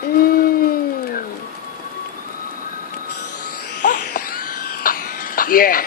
Mmm. Yeah,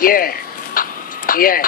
yeah, yeah.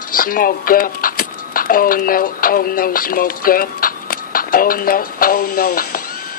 Smoke up. Oh no, oh no, smoke up. Oh no, oh no,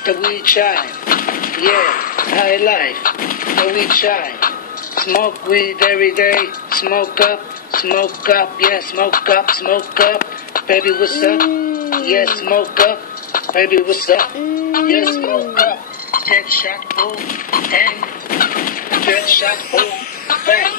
the weed shine. Yeah, high life, the weed shine. Smoke weed every day. Smoke up, smoke up, yeah, smoke up, smoke up. Baby, what's up? Yeah, mm. smoke up. Baby, what's up? Yeah, mm. smoke up. Ten shot, boom, bang. Ten shot, boom, bang.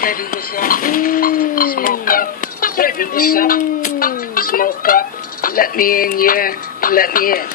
Baby, what's up? Mm. Smoke up. Baby, what's up? Smoke up. Let me in, yeah. Let me in.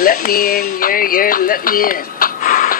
Let me in, yeah, yeah, let me in.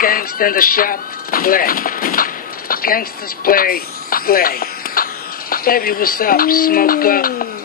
Gangsta in the shop, play. Gangsters play, play. Baby, what's up? Smoke up.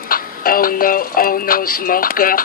Oh no, oh no, smoke up.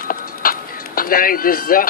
Light is up.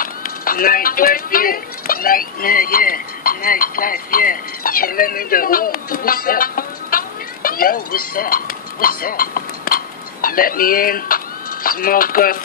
Nightlife, yeah. Nightmare, yeah. Nightlife, yeah. Chillin' in the hood. What's up? Yo, what's up? What's up? Let me in. Smoke up.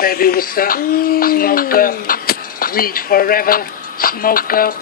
Baby, what's up? Smoke up. Weed forever. Smoke up.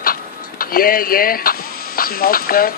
Yeah, yeah. Smoke up.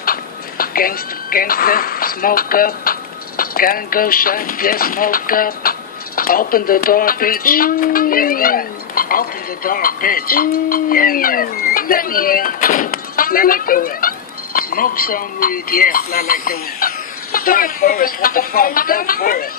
Gangster, gangsta. Smoke up. Gun go shot. Yeah, smoke up. Open the door, bitch. Yeah, yeah. Open the door, bitch. Yeah, yeah. Let me in. Fly like the wind. Smoke some weed, yeah, fly like the wind. Dark forest, what the fuck? Dark forest.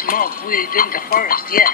Smoke weed in the forest, yeah.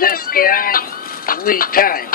Let's get high. Weed time.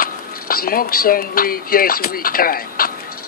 Smoke some weed, yes, weed time.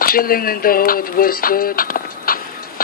Chillin' in the hood was good.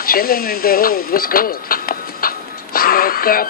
Chillin' in the hood was good. Smoke up.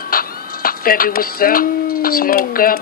Baby, what's up? Smoke up.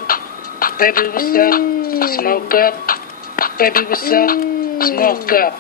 Baby, what's up? Smoke up. Baby, what's up? Smoke up.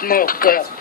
Smoke up.